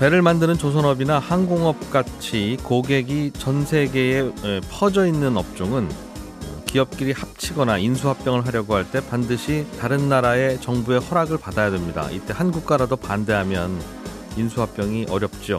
배를 만드는 조선업이나 항공업 같이 고객이 전 세계에 퍼져 있는 업종은 기업끼리 합치거나 인수합병을 하려고 할 때 반드시 다른 나라의 정부의 허락을 받아야 됩니다. 이때 한 국가라도 반대하면 인수합병이 어렵죠.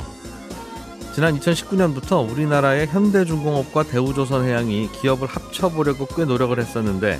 지난 2019년부터 우리나라의 현대중공업과 대우조선해양이 기업을 합쳐보려고 꽤 노력을 했었는데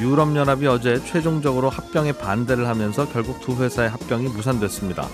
유럽연합이 어제 최종적으로 합병에 반대를 하면서 결국 두 회사의 합병이 무산됐습니다.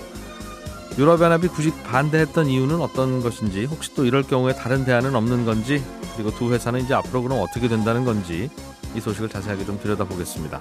유럽연합이 굳이 반대했던 이유는 어떤 것인지 혹시 또 이럴 경우에 다른 대안은 없는 건지 그리고 두 회사는 이제 앞으로 그럼 어떻게 된다는 건지 이 소식을 자세하게 좀 들여다보겠습니다.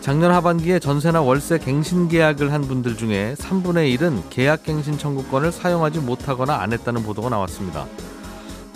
작년 하반기에 전세나 월세 갱신 계약을 한 분들 중에 3분의 1은 계약 갱신 청구권을 사용하지 못하거나 안 했다는 보도가 나왔습니다.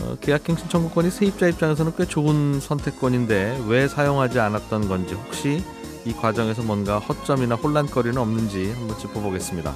어, 계약 갱신 청구권이 세입자 입장에서는 꽤 좋은 선택권인데 왜 사용하지 않았던 건지 혹시 이 과정에서 뭔가 허점이나 혼란거리는 없는지 한번 짚어보겠습니다.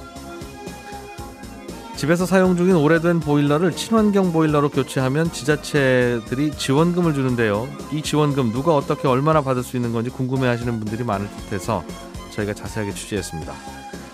집에서 사용 중인 오래된 보일러를 친환경 보일러로 교체하면 지자체들이 지원금을 주는데요. 이 지원금 누가 어떻게 얼마나 받을 수 있는 건지 궁금해하시는 분들이 많을 듯해서 저희가 자세하게 취재했습니다.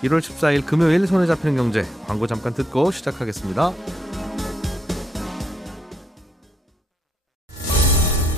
1월 14일 금요일 손에 잡히는 경제 광고 잠깐 듣고 시작하겠습니다.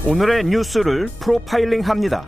오늘의 뉴스를 프로파일링 합니다.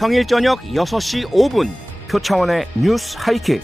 평일 저녁 6시 5분 표창원의 뉴스 하이킥.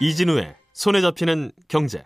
이진우의 손에 잡히는 경제.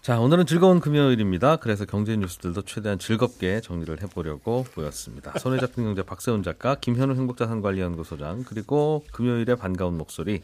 자, 오늘은 즐거운 금요일입니다. 그래서 경제 뉴스들도 최대한 즐겁게 정리를 해보려고 모였습니다. 손에 잡힌 경제 박세훈 작가, 김현우 행복자산관리연구소장, 그리고 금요일에 반가운 목소리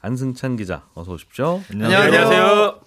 안승찬 기자, 어서 오십시오. 안녕하세요.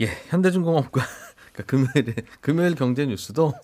예, 현대중공업과 그러니까 금요일에 금요일 경제 뉴스도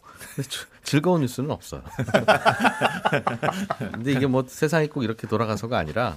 즐거운 뉴스는 없어요. 근데 이게 뭐 세상이 꼭 이렇게 돌아가서가 아니라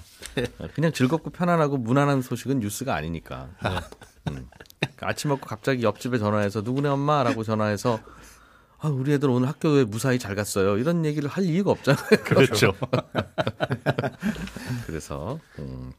그냥 즐겁고 편안하고 무난한 소식은 뉴스가 아니니까. 음. 그러니까 아침 먹고 갑자기 옆집에 전화해서 누구네 엄마라고 전화해서 아, 우리 애들 오늘 학교에 무사히 잘 갔어요. 이런 얘기를 할 이유가 없잖아요. 그렇죠. 그래서 음.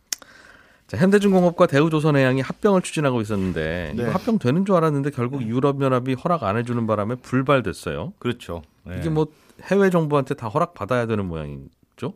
자, 현대중공업과 대우조선해양이 합병을 추진하고 있었는데 네. 이거 합병 되는 줄 알았는데 결국 유럽연합이 허락 안 해주는 바람에 불발됐어요. 그렇죠. 네. 이게 뭐 해외 정부한테 다 허락 받아야 되는 모양이죠?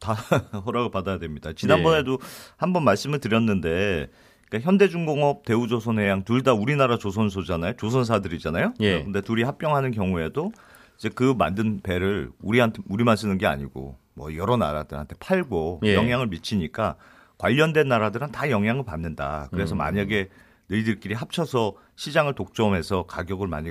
다 허락을 받아야 됩니다. 지난번에도 한번 말씀을 드렸는데 그러니까 현대중공업, 대우조선해양 둘 다 우리나라 조선소잖아요. 조선사들이잖아요. 예. 근데 둘이 합병하는 경우에도 이제 그 만든 배를 우리한테 우리만 쓰는 게 아니고 뭐 여러 나라들한테 팔고 예. 영향을 미치니까 관련된 나라들은 다 영향을 받는다. 그래서 음. 만약에 너희들끼리 합쳐서 시장을 독점해서 가격을 만약에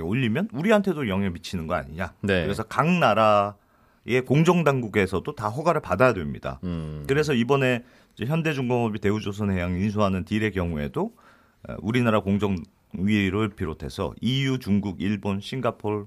올리면 우리한테도 영향을 미치는 거 아니냐. 네. 그래서 각 나라의 공정당국에서도 다 허가를 받아야 됩니다. 음. 그래서 이번에 현대중공업이 대우조선해양 인수하는 딜의 경우에도 어, 우리나라 공정위를 비롯해서 EU, 중국, 일본, 싱가포르,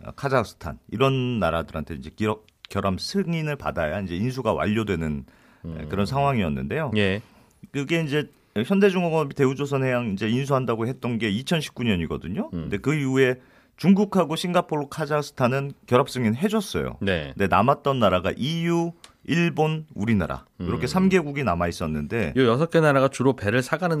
어, 카자흐스탄 이런 나라들한테 이제 기업 결함 승인을 받아야 이제 인수가 완료되는 에, 그런 상황이었는데요. 예. 그게 이제 현대중공업이 대우조선해양 이제 인수한다고 했던 게 2019년이거든요. 음. 근데 그 이후에 중국하고 싱가포르, 카자흐스탄은 결합 승인 해줬어요. 네. 근데 남았던 나라가 EU, 일본, 우리나라 이렇게 음. 삼 3개국이 남아 있었는데 요 여섯 개 나라가 주로 배를 사가는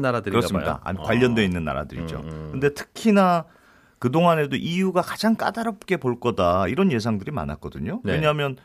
나라들인가 그렇습니다. 봐요. 관련돼 있는 나라들이죠. 음, 음. 근데 특히나 그 동안에도 EU가 가장 까다롭게 볼 거다 이런 예상들이 많았거든요. 네. 왜냐하면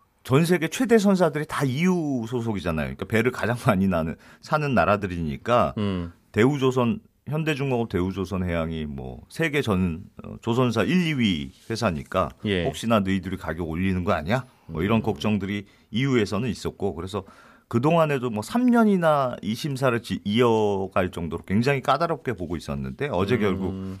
전 세계 최대 선사들이 다 EU 소속이잖아요. 그러니까 배를 가장 많이 나는 사는 나라들이니까 음. 대우조선 현대중공업 대우조선해양이 뭐 세계 전 어, 조선사 1, 2위 회사니까 예. 혹시나 너희들이 가격 올리는 거 아니야? 뭐 음. 이런 걱정들이 EU에서는 있었고 그래서 그 동안에도 뭐 3년이나 이 심사를 지- 이어갈 정도로 굉장히 까다롭게 보고 있었는데 어제 결국 음.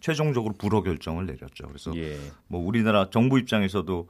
최종적으로 불허 결정을 내렸죠. 그래서 예. 뭐 우리나라 정부 입장에서도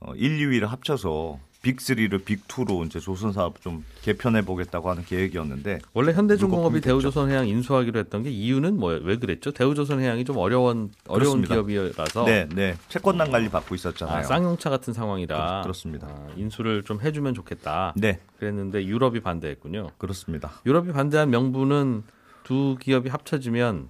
어, 1, 2위를 합쳐서 빅3를 빅2로 이제 조선 사업 좀 개편해 보겠다고 하는 계획이었는데 원래 현대중공업이. 대우조선해양 인수하기로 했던 게 이유는 뭐 왜 그랬죠? 대우조선해양이 좀 어려운 어려운 그렇습니다. 기업이라서 네, 네. 채권단 관리 받고 있었잖아요. 아, 쌍용차 같은 상황이라 그렇- 그렇 습니다. 아, 인수를 좀 해주면 좋겠다. 네, 그랬는데 유럽이 반대했군요. 그렇습니다. 유럽이 반대한 명분은 두 기업이 합쳐지면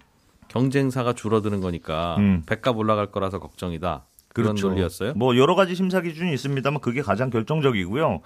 경쟁사가 줄어드는 거니까 음. 백값 올라갈 거라서 걱정이다. 그런 그렇죠. 논리였어요. 뭐 여러 가지 심사 기준이 있습니다만 그게 가장 결정적이고요.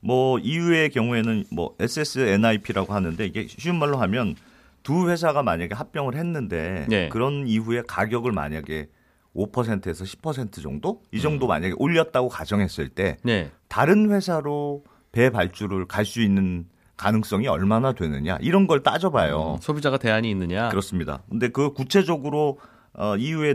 뭐 EU의 경우에는 뭐 SSNIP라고 하는데 이게 쉬운 말로 하면 두 회사가 만약에 합병을 했는데 네. 그런 이후에 가격을 만약에 5%에서 10% 정도 이 정도 음. 만약에 올렸다고 가정했을 때 네. 다른 회사로 배 발주를 갈 수 있는 가능성이 얼마나 되느냐 이런 걸 따져봐요. 음, 소비자가 대안이 있느냐? 그렇습니다. 근데 그 구체적으로 어, 이후에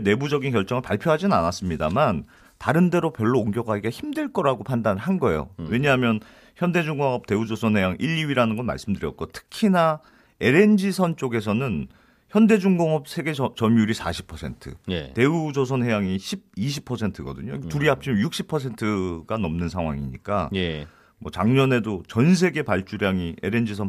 내부적인 결정을 발표하진 않았습니다만 다른 데로 별로 옮겨가기가 힘들 거라고 판단한 거예요. 왜냐하면 현대중공업, 대우조선해양 1, 2위라는 건 말씀드렸고 특히나 LNG선 쪽에서는 현대중공업 세계 저- 점유율이 40%, 예. 대우조선해양이 10, 20%거든요. 둘이 합치면 60%가 넘는 상황이니까 예. 뭐 작년에도 전 세계 발주량이 LNG선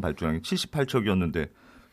발주량이 78척이었는데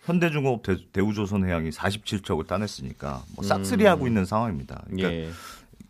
현대중공업 대, 우조선해양이 47척을 따냈으니까 뭐 싹쓸이하고 있는 상황입니다. 그러니까 예.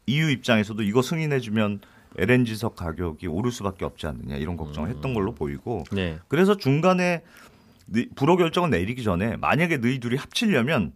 EU 입장에서도 이거 승인해주면 LNG석 가격이 오를 수밖에 없지 않느냐 이런 걱정을 했던 걸로 보이고 네. 그래서 중간에 너- 불허 결정을 내리기 전에 만약에 너희 둘이 합치려면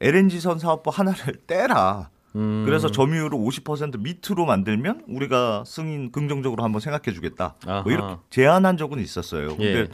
LNG선 사업부 하나를 떼라. 음. 그래서 점유율을 50% 밑으로 만들면 우리가 승인 긍정적으로 한번 생각해 주겠다. 뭐 이렇게 제안한 적은 있었어요. 근데 예.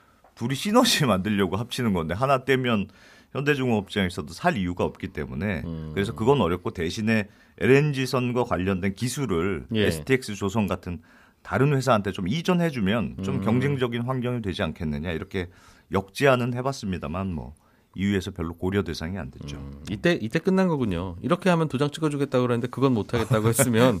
둘이 시너지 만들려고 합치는 건데 하나 떼면 현대중공업 입장에서도 살 이유가 없기 때문에 음. 그래서 그건 어렵고 대신에 LNG선과 관련된 기술을 예. STX 조선 같은 다른 회사한테 좀 이전해 주면 좀 음. 경쟁적인 환경이 되지 않겠느냐 이렇게 역제안은 해봤습니다만 뭐 이유에서 별로 고려 대상이 안 됐죠. 이때 이때 끝난 거군요. 이렇게 하면 도장 찍어주겠다고 그랬는데 그건 못하겠다고 했으면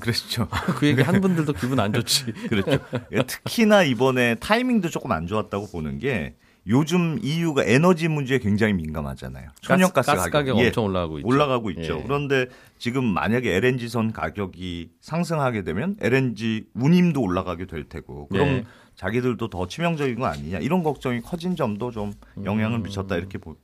그랬죠. 그 얘기 한 분들도 기분 안 좋지. 그렇죠. 특히나 이번에 타이밍도 조금 안 좋았다고 보는 게 요즘 EU가 에너지 문제에 굉장히 민감하잖아요. 천연가스 가스 가격 예, 엄청 올라가고 있죠. 올라가고 있죠. 예. 그런데 지금 만약에 LNG선 가격이 상승하게 되면 LNG 운임도 올라가게 될 테고 그럼 예. 자기들도 더 치명적인 거 아니냐 이런 걱정이 커진 점도 좀 영향을 미쳤다 이렇게 보,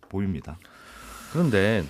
보입니다. 그런데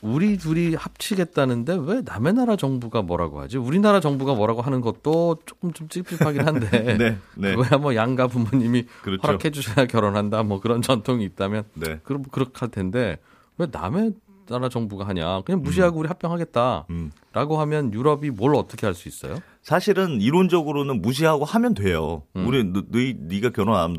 우리 둘이 합치겠다는데 왜 남의 나라 정부가 뭐라고 하지? 우리나라 정부가 뭐라고 하는 것도 조금 좀 찝찝하긴 한데 네, 네, 그거야 뭐 양가 부모님이 그렇죠. 허락해 주셔야 결혼한다 뭐 그런 전통이 있다면 네. 그럼 그렇게 할 텐데 왜 남의 나라 정부가 하냐? 그냥 무시하고 우리 합병하겠다라고 음. 하면 유럽이 뭘 어떻게 할 수 있어요? 사실은 이론적으로는 무시하고 하면 돼요. 음. 우리 너, 너희 네가 결혼하면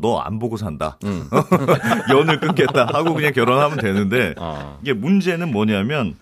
너 안 보고 산다. 연을 끊겠다 하고 그냥 결혼하면 되는데 아, 이게 문제는 뭐냐면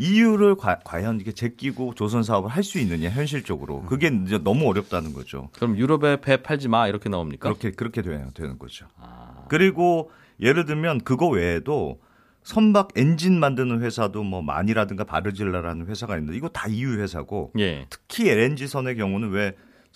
EU를 과, 연 이게 제끼고 조선 사업을 할 수 있느냐 현실적으로 그게 이제 너무 어렵다는 거죠. 그럼 유럽에 배 팔지 마 이렇게 나옵니까? 그렇게 그렇게 돼야 되는 거죠. 아. 그리고 예를 들면 그거 외에도 선박 엔진 만드는 회사도 뭐 만이라든가 바르질라라는 회사가 있는데 이거 다 EU 회사고 예. 특히 LNG 선의 경우는 왜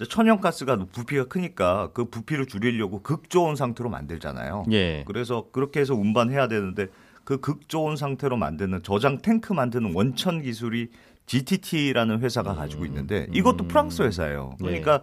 천연가스가 부피가 크니까 그 부피를 줄이려고 극저온 상태로 만들잖아요. 예. 그래서 그렇게 해서 운반해야 되는데 그 극저온 상태로 만드는 저장 탱크 만드는 원천 기술이 GTT라는 회사가 가지고 있는데 이것도 프랑스 회사예요. 예. 그러니까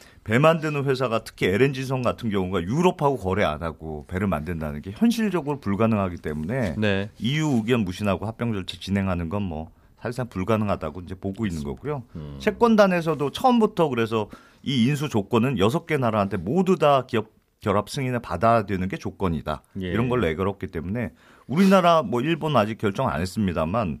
배 만드는 회사가 특히 LNG선 같은 경우가 유럽하고 거래 안 하고 배를 만든다는 게 현실적으로 불가능하기 때문에 네. EU 의견 무신하고 합병 절차 진행하는 건 뭐 사실상 불가능하다고 이제 보고 있는 거고요. 음. 채권단에서도 처음부터 그래서 이 인수 조건은 여섯 개 나라한테 모두 다 기업 결합 승인을 받아야 되는 게 조건이다. 예. 이런 걸 내걸었기 때문에 우리나라 뭐 일본 아직 결정 안 했습니다만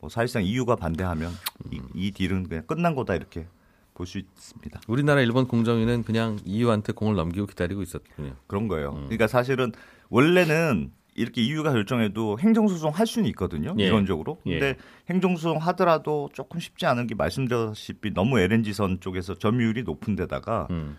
뭐 사실상 EU가 반대하면 이, 이 딜은 그냥 끝난 거다 이렇게 볼 수 있습니다. 우리나라 일본 공정위는 그냥 EU한테 공을 넘기고 기다리고 있었군요. 그런 거예요. 음. 그러니까 사실은 원래는 이렇게 EU가 결정해도 행정소송 할 수는 있거든요. 예. 이론적으로. 예. 근데 행정소송 하더라도 조금 쉽지 않은 게 말씀드렸다시피 너무 LNG선 쪽에서 점유율이 높은 데다가 음.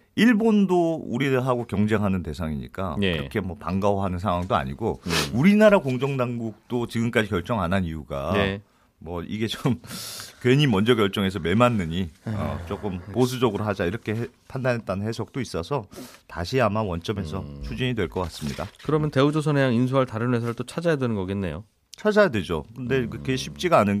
일본도 우리하고 경쟁하는 대상이니까 예. 그렇게 뭐 반가워하는 상황도 아니고 음. 우리나라 공정당국도 지금까지 결정 안 한 이유가 네. 뭐 이게 좀 괜히 먼저 결정해서 매 맞느니 아. 어, 조금 보수적으로 하자 이렇게 해- 판단했다는 해석도 있어서 다시 아마 원점에서 음. 추진이 될 것 같습니다. 그러면 대우조선해양 인수할 다른 회사를 또 찾아야 되는 거겠네요. 찾아야 되죠. 음. 근데 그게 쉽지가 않은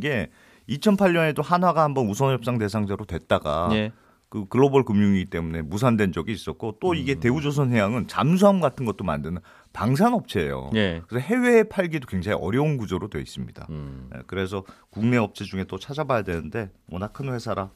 게 2008년에도 한화가 한번 우선 협상 대상자로 됐다가 예. 그 글로벌 금융이기 때문에 무산된 적이 있었고 또 이게 대우조선해양은 잠수함 같은 것도 만드는 방산업체예요. 예. 그래서 해외에 팔기도 굉장히 어려운 구조로 되어 있습니다. 음. 예, 그래서 국내 업체 중에 또 찾아봐야 되는데 워낙 큰 회사라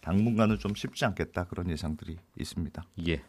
당분간은 좀 쉽지 않겠다 그런 예상들이 있습니다. 예.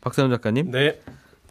박세훈 작가님, 네.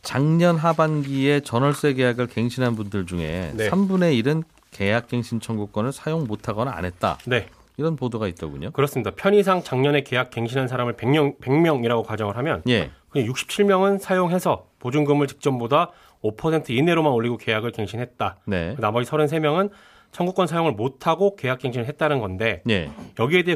작년 하반기에 전월세 계약을 갱신한 분들 중에 네. 3분의 1은 계약 갱신 청구권을 사용 못하거나 안 했다. 네. 이런 보도가 있더군요. 그렇습니다. 편의상 작년에 계약 갱신한 사람을 100명, 100명이라고 가정을 하면 예. 그냥 67명은 사용해서 보증금을 직전보다 5% 이내로만 올리고 계약을 갱신했다. 네. 나머지 33명은 청구권 사용을 못하고 계약 갱신을 했다는 건데 예. 여기에 대해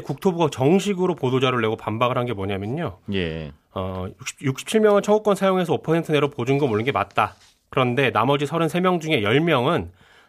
국토부가 정식으로 보도자를 내고 반박을 한 게 뭐냐면요. 예. 어, 60, 67명은 청구권 사용해서 5% 내로 보증금 올린 게 맞다. 그런데 나머지 33명 중에 10명은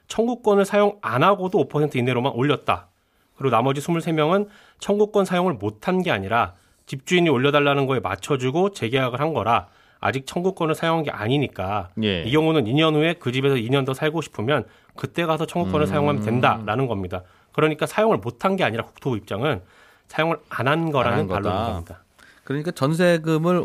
청구권을 사용 안 하고도 5% 이내로만 올렸다. 그리고 나머지 23명은 청구권 사용을 못한 게 아니라 집주인이 올려달라는 거에 맞춰주고 재계약을 한 거라 아직 청구권을 사용한 게 아니니까 예. 이 경우는 2년 후에 그 집에서 2년 더 살고 싶으면 그때 가서 청구권을 사용하면 된다라는 겁니다. 그러니까 사용을 못한 게 아니라 국토부 입장은 사용을 안 한 거라는 안한 거다. 반론인 겁니다. 그러니까 전세금을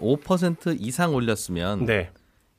5% 이상 올렸으면 네,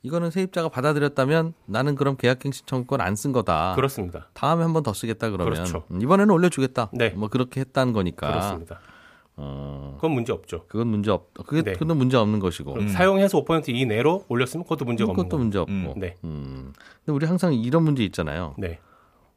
이거는 세입자가 받아들였다면 나는 그럼 계약갱신 청구권 안 쓴 거다. 그렇습니다. 다음에 한 번 더 쓰겠다 그러면 그렇죠. 음, 이번에는 올려주겠다. 네. 뭐 그렇게 했다는 거니까. 그렇습니다. 어, 그건 문제 없죠. 그건 문제 없. 그게 네. 그건 문제 없는 것이고. 그럼 사용해서 5% 이내로 올렸으면 그것도 문제가 없는 그것도. 문제 없고. 음. 네, 음. 근데 우리 항상 이런 문제 있잖아요. 네,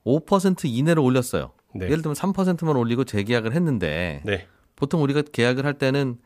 5% 이내로 올렸어요. 네. 예를 들면 3%만 올리고 재계약을 했는데 네, 보통 우리가 계약을 할 때는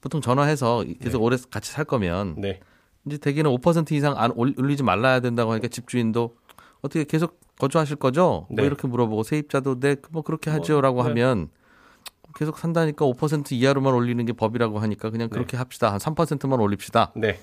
보통 전화해서 계속 오래 같이 살 거면 네, 이제 대개는 5% 이상 안 올- 올리지 말라야 된다고 하니까 집주인도 어떻게 계속 거주하실 거죠? 네. 뭐 이렇게 물어보고 세입자도 네 뭐 그렇게 하죠라고 네. 하면 계속 산다니까 5% 이하로만 올리는 게 법이라고 하니까 그냥 그렇게 합시다. 한 3%만 올립시다. 네,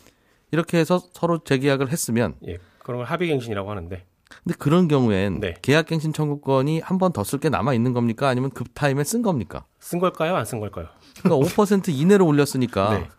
이렇게 해서 서로 재계약을 했으면 예, 그런 걸 합의갱신이라고 하는데 근데 그런 경우엔 네. 계약갱신 청구권이 한 번 더 쓸 게 남아 있는 겁니까? 아니면 급 타임에 쓴 겁니까? 쓴 걸까요, 안 쓴 걸까요? 그러니까 5% 이내로 올렸으니까 네.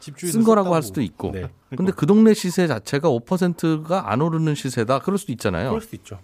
쓴 거라고 할 수도 있고. 네, 근데 그 동네 시세 자체가 5%가 안 오르는 시세다. 그럴 수도 있잖아요. 그럴 수도 있죠.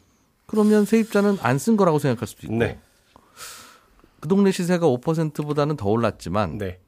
그러면 세입자는 안 쓴 거라고 생각할 수도 있고. 네, 그 동네 시세가 5%보다는 더 올랐지만 네,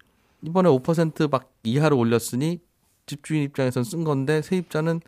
이번에 5%막 이하로 올렸으니 집주인 입장에서는 쓴 건데 세입자는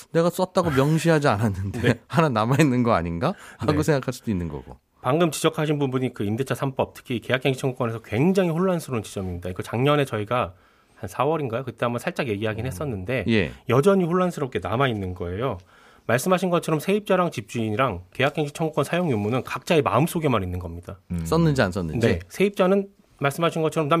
내가 썼다고 명시하지 않았는데 네. 하나 남아 있는 거 아닌가 하고 네. 생각할 수도 있는 거고. 방금 지적하신 부분이 그 임대차 3법 특히 계약갱신 청구권에서 굉장히 혼란스러운 지점입니다. 이거 작년에 저희가 한 4월인가요? 그때 한번 살짝 얘기하긴 했었는데 예. 여전히 혼란스럽게 남아 있는 거예요. 말씀하신 것처럼 세입자랑 집주인이랑 계약갱신 청구권 사용 유무는 각자의 마음속에만 있는 겁니다. 음. 썼는지 안 썼는지. 네, 세입자는 말씀하신 것처럼 난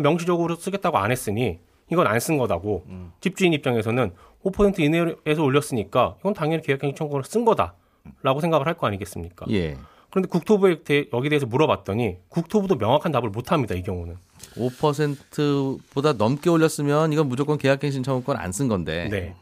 명시적으로 쓰겠다고 안 했으니 이건 안 쓴 거다고 집주인 입장에서는 5% 이내에서 올렸으니까 이건 당연히 계약갱신 청구권을 쓴 거다라고 생각을 할 거 아니겠습니까? 예. 그런데 국토부에 대- 여기 대해서 물어봤더니 국토부도 명확한 답을 못 합니다. 이 경우는. 5%보다 넘게 올렸으면 이건 무조건 계약갱신 청구권 안 쓴 건데 네.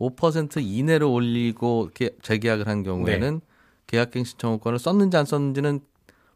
5% 이내로 올리고 게- 재계약을 한 경우에는 네. 계약갱신 청구권을 썼는지 안 썼는지는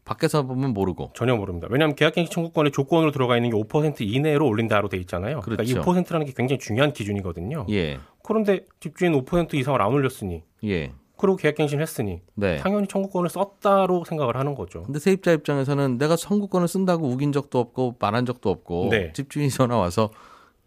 밖에서 보면 모르고 전혀 모릅니다. 왜냐하면 계약갱신 청구권의 조건으로 들어가 있는 게 5% 이내로 올린다로 돼 있잖아요. 그러니까 그렇죠. 이 5%라는 게 굉장히 중요한 기준이거든요. 예. 그런데 집주인 5% 이상을 안 올렸으니 예. 그리고 계약갱신 했으니 네. 당연히 청구권을 썼다로 생각을 하는 거죠. 근데 세입자 입장에서는 내가 청구권을 쓴다고 우긴 적도 없고 말한 적도 없고 네. 집주인이 전화 와서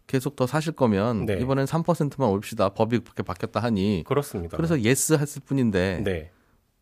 계속 더 사실 거면 네. 이번엔 3%만 올립시다. 법이 그렇게 바뀌었다 하니 그렇습니다. 그래서 yes 했을 뿐인데 네.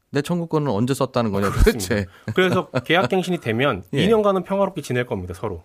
내 청구권은 언제 썼다는 거냐 도대체 그래서 계약갱신이 되면 예. 2년간은 평화롭게 지낼 겁니다. 서로.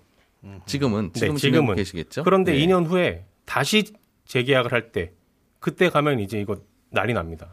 지금은 네, 지금 지금은. 계시겠죠? 그런데 네. 2년 후에 다시 재계약을 할 때 그때 가면 이제 이거 난리 납니다.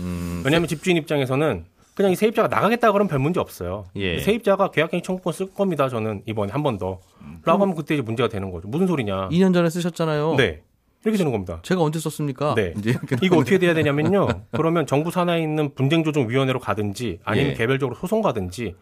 음, 왜냐하면 집주인 입장에서는 그냥 이 세입자가 나가겠다 그러면 별 문제 없어요. 예. 세입자가 계약갱신 청구권 쓸 겁니다. 저는 이번에 한 번 더. 라고 하면 그때 이제 문제가 되는 거죠. 무슨 소리냐. 2년 전에 쓰셨잖아요. 네. 이렇게 되는 겁니다. 제가 언제 썼습니까? 네. 이거 어떻게 돼야 되냐면요. 그러면 정부 산하에 있는 분쟁조정위원회로 가든지 아니면 예. 개별적으로 소송 가든지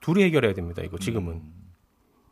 둘이 해결해야 됩니다. 이거 지금은.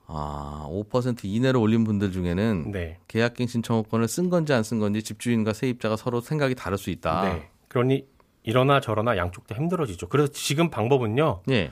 아, 5% 이내로 올린 분들 중에는 네. 계약갱신 청구권을 쓴 건지 안 쓴 건지 집주인과 세입자가 서로 생각이 다를 수 있다. 네. 그러니 이러나 저러나 양쪽 다 힘들어지죠. 그래서 지금 방법은요. 예.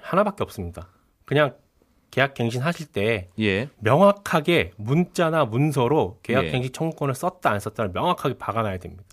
하나밖에 없습니다. 그냥 계약 갱신 하실 때 예. 명확하게 문자나 문서로 계약 예. 갱신 청구권을 썼다 안 썼다를 명확하게 박아놔야 됩니다.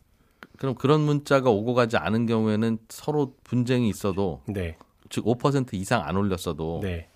그럼 그런 문자가 오고 가지 않은 경우에는 서로 분쟁이 있어도 네. 즉5% 이상 안 올렸어도 네.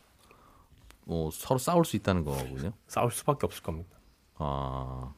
어, 서로 싸울 수 있다는 거군요. 싸울 수밖에 없을 겁니다. 아.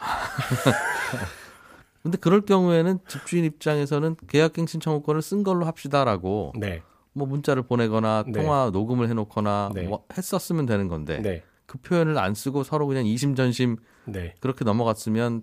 근데 그럴 경우에는 집주인 입장에서는 계약갱신 청구권을 쓴 걸로 합시다라고 네, 뭐 문자를 보내거나 네. 통화 녹음을 해놓거나 네. 뭐 했었으면 되는 건데 네, 그 표현을 안 쓰고 서로 그냥 이심전심 네. 그렇게 넘어갔으면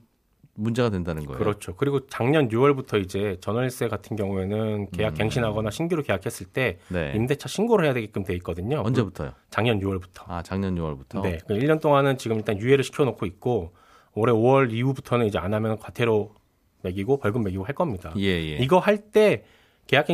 문제가 된다는 거예요. 그렇죠. 그리고 작년 6월부터 이제 전월세 같은 경우에는 계약 갱신하거나 신규로 계약했을 때 음. 네. 임대차 신고를 해야 되게끔 돼 있거든요. 언제부터요? 작년 6월부터. 아 작년 6월부터. 네. 그 1년 동안은 지금 일단 유예를 시켜 놓고 있고 올해 5월 이후부터는 이제 안 하면 과태료 매기고 벌금 매기고 할 겁니다. 예 예. 이거 할때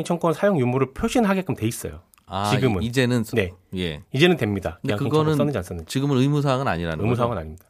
청구권 사용 유무를 표시하게끔 돼 있어요. 아, 지금은. 이- 이제는 서- 네. 예. 이제는 됩니다. 근데 그거는 썼는지 안 썼는지. 지금은 의무 사항은 아니라는 의무 거죠. 사항은 아닙니다.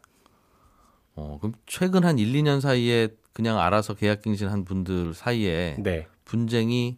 어, 그럼 최근 한 1, 2년 사이에 그냥 알아서 계약갱신한 분들 사이에 네. 분쟁이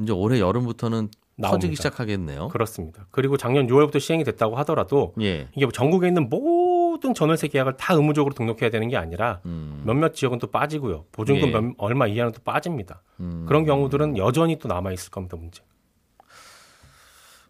이제 올해 여름부터는 나옵니다. 터지기 시작하겠네요. 그렇습니다. 그리고 작년 6월부터 시행이 됐다고 하더라도 예. 이게 뭐 전국에 있는 모든 전월세 계약을 다 의무적으로 등록해야 되는 게 아니라 음, 몇몇 지역은 또 빠지고요. 보증금 예. 몇- 얼마 이하는 또 빠집니다. 음, 그런 경우들은 여전히 또 남아 있을 겁니다. 문제.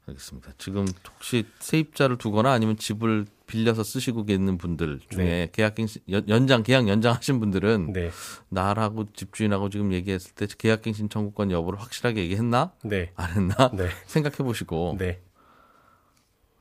알겠습니다. 지금 혹시 세입자를 두거나 아니면 집을 빌려서 쓰시고 계는 분들 중에 네. 계약 갱신 연- 연장 계약 연장하신 분들은 네, 나라고 집주인하고 지금 얘기했을 때 계약 갱신 청구권 여부를 확실하게 얘기했나 네, 안 했나 네, 생각해 보시고 네,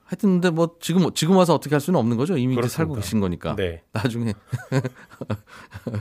하여튼 근데 뭐 지금 지금 와서 어떻게 할 수는 없는 거죠. 이미 이제. 살고 계신 거니까. 네, 나중에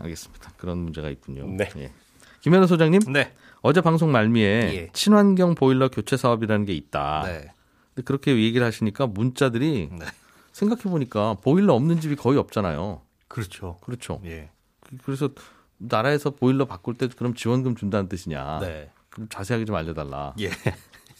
알겠습니다. 그런 문제가 있군요. 네. 예. 김현우 소장님 네. 어제 방송 말미에 예. 친환경 보일러 교체 사업이라는 게 있다. 네. 근데 그렇게 얘기를 하시니까 문자들이 네. 생각해 보니까 보일러 없는 집이 거의 없잖아요. 그렇죠. 그렇죠. 예. 그- 그래서 나라에서 보일러 바꿀 때 그럼 지원금 준다는 뜻이냐? 네. 그럼 자세하게 좀 알려달라. 예.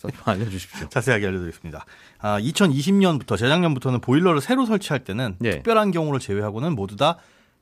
좀 알려주십시오. 자세하게 알려드리겠습니다. 아, 2020년부터 재작년부터는 보일러를 새로 설치할 때는 예. 특별한 경우를 제외하고는 모두 다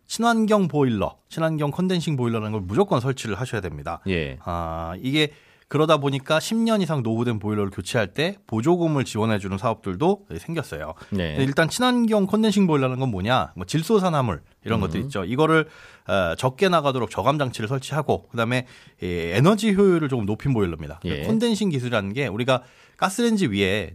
친환경 보일러, 친환경 컨덴싱 보일러라는 걸 무조건 설치를 하셔야 됩니다. 예. 아, 이게 그러다 보니까 10년 이상 노후된 보일러를 교체할 때 보조금을 지원해주는 사업들도 생겼어요. 네. 일단 친환경 컨덴싱 보일러는 건 뭐냐? 뭐 질소산화물 이런 것들 있죠. 이거를 어, 적게 나가도록 저감 장치를 설치하고 그다음에 이 에너지 효율을 조금 높인 보일러입니다. 예. condensing 기술이라는 게 우리가 가스레인지 위에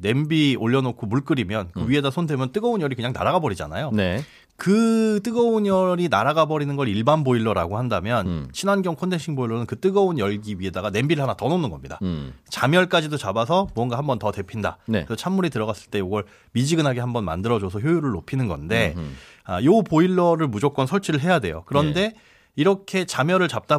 냄비 올려놓고 물 끓이면 그 위에다 손 대면 뜨거운 열이 그냥 날아가 버리잖아요. 네. 그 뜨거운 열이 날아가 버리는 걸 일반 보일러라고 한다면 음. 친환경 condensing 보일러는 그 뜨거운 열기 위에다가 냄비를 하나 더 놓는 겁니다. 음. 잠열까지도 잡아서 뭔가 한 번 더 데핀다. 네. 그래서 찬물이 들어갔을 때 이걸 미지근하게 한 번 만들어줘서 효율을 높이는 건데 음흠. 아, 요 보일러를 무조건 설치를 해야 돼요. 그런데 네. 이렇게 잠열을 잡다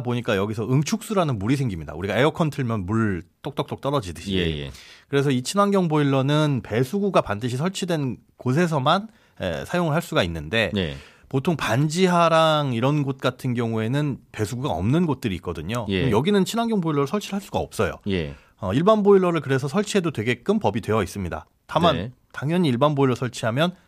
보니까 여기서 응축수라는 물이 생깁니다. 우리가 에어컨 틀면 물 똑똑똑 떨어지듯이. 예, 예. 그래서 이 친환경 보일러는 배수구가 반드시 설치된 곳에서만 에, 사용을 할 수가 있는데 네. 보통 반지하랑 이런 곳 같은 경우에는 배수구가 없는 곳들이 있거든요. 예. 여기는 친환경 보일러를 설치를 할 수가 없어요. 예. 어, 일반 보일러를 그래서 설치해도 되게끔 법이 되어 있습니다. 다만 네. 당연히 일반 보일러 설치하면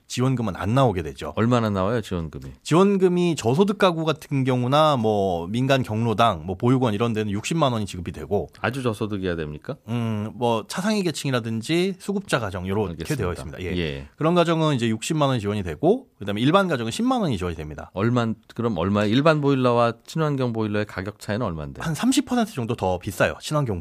지원금은 안 나오게 되죠. 얼마나 나와요, 지원금이? 지원금이 저소득 가구 같은 경우나 뭐 민간 경로당, 뭐 보육원 이런 데는 60만 원이 지급이 되고 아주 저소득이어야 됩니까? 음, 뭐 차상위 계층이라든지 수급자 가정 이렇게 알겠습니다. 되어 있습니다. 예. 예. 그런 가정은 이제 60만 원이 지원이 되고 그다음에 일반 가정은 10만 원이 지원이 됩니다. 얼마 그럼 얼마 일반 보일러와 친환경 보일러의 가격 차이는 얼마인데? 한 30% 정도 더 비싸요. 친환경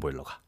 보일러가.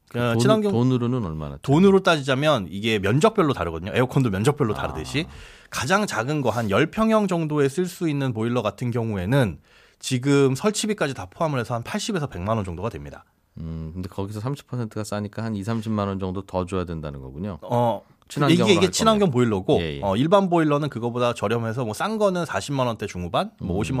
어, 돈, 친환경 돈으로는 얼마나? 돈으로 따지자면 이게 면적별로 다르거든요. 에어컨도 면적별로 다르듯이 아. 가장 작은 거 한 10평형 정도에 쓸 수 있는 보일러 같은 경우에는 지금 설치비까지 다 포함을 해서 한 80에서 100만 원 정도가 됩니다. 음, 근데 거기서 30%가 싸니까 한 2, 30만 원 정도 더 줘야 된다는 거군요. 어, 이게, 이게 할 친환경 보일러고 예, 예. 어, 일반 보일러는 그거보다 저렴해서 뭐 싼 거는 40만 원대 중후반, 뭐 50만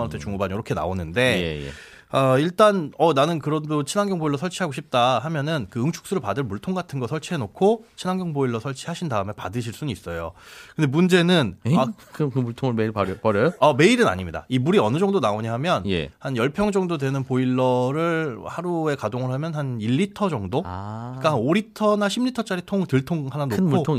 원대 중후반 이렇게 나오는데 음. 예, 예. 어, 일단 어 나는 그래도 친환경 보일러 설치하고 싶다 하면은 그 응축수를 받을 물통 같은 거 설치해 놓고 친환경 보일러 설치하신 다음에 받으실 수는 있어요. 근데 문제는 에잉? 아, 그럼 그 물통을 매일 버려, 버려요? 어, 매일은 아닙니다. 이 물이 어느 정도 나오냐 하면 예. 한 10평 정도 되는 보일러를 하루에 가동을 하면 한 1리터 정도? 아, 그러니까 한 5리터나 10리터짜리 통 들통 하나 놓고 큰 물통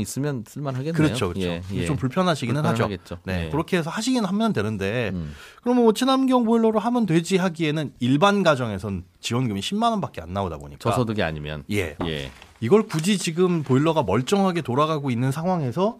있으면 쓸만 하겠네요. 그렇죠, 그렇죠. 예, 예. 좀 불편하시기는 하죠. 불편하겠죠. 네, 예. 그렇게 해서 하시긴 하면 되는데 음. 그러면 뭐 친환경 보일러로 하면 되지 하기에는 일반 가정에선 지원금이 10만 원밖에 안 나오다 보니까 저소득이 아니면 예. 예. 이걸 굳이 지금 보일러가 멀쩡하게 돌아가고 있는 상황에서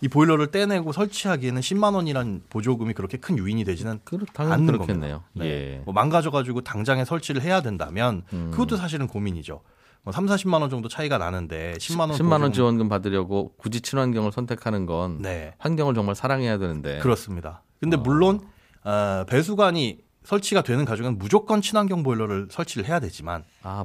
이 보일러를 떼내고 설치하기에는 10만 원이란 보조금이 그렇게 큰 요인이 되지는 그 당연히 않는 그렇겠네요. 겁니다. 네. 예. 뭐 망가져가지고 당장에 설치를 해야 된다면 음. 그것도 사실은 고민이죠. 뭐 3, 40만 원 정도 차이가 나는데 10만 원 10만 원 지원금 받으려고 굳이 친환경을 선택하는 건 네. 환경을 정말 사랑해야 되는데 그렇습니다. 근데 어. 물론 어, 배수관이 설치가 되는 가정은 무조건 친환경 보일러를 설치를 해야 되지만 아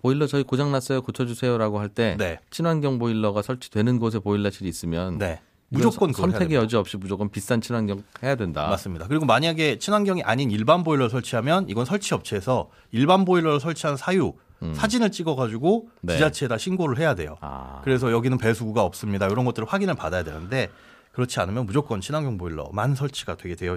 보일러 저희 고장 났어요 고쳐주세요라고 할때 네. 친환경 보일러가 설치되는 곳에 보일러실이 있으면 네. 무조건 선- 선택의. 여지 없이 무조건 비싼 친환경 해야 된다. 맞습니다. 그리고 만약에 친환경이 아닌 일반 보일러를 설치하면 이건 설치 업체에서 일반 보일러를 설치한 사유 사진을 찍어가지고 음. 네. 지자체에다 신고를 해야 돼요. 아, 그래서 여기는 배수구가 없습니다. 이런 것들을 확인을 받아야 되는데 그렇지 않으면 무조건 친환경 보일러만 설치가 되게 되어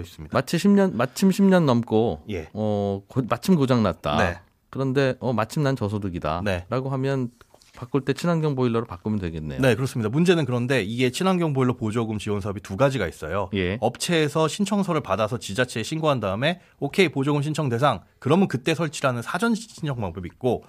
있습니다. 마치 10년 마침 10년 넘고 예. 어 고- 마침 고장 났다. 네. 그런데 어 마침 난 저소득이다라고 네. 하면 바꿀 때 친환경 보일러로 바꾸면 되겠네요. 네, 그렇습니다. 문제는 그런데 이게 친환경 보일러 보조금 지원 사업이 두 가지가 있어요. 예. 업체에서 신청서를 받아서 지자체에 신고한 다음에 오케이 보조금 신청 대상 그러면 그때 설치라는 사전 신청 방법이 있고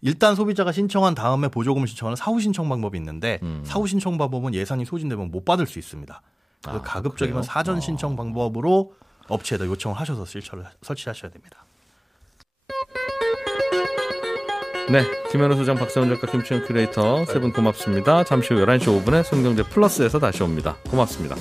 일단 소비자가 신청한 다음에 보조금을 신청하는 사후 신청 방법이 있는데 음. 사후 신청 방법은 예산이 소진되면 못 받을 수 있습니다. 그래서 아, 가급적이면 그래요? 사전 신청 방법으로 업체에다 요청을 하셔서 실처를 설치하셔야 됩니다. 네, 김현우 소장, 박세훈 작가, 김치현 큐레이터 세 분 고맙습니다. 잠시 후 11시 5분에 손경제 플러스에서 다시 옵니다. 고맙습니다.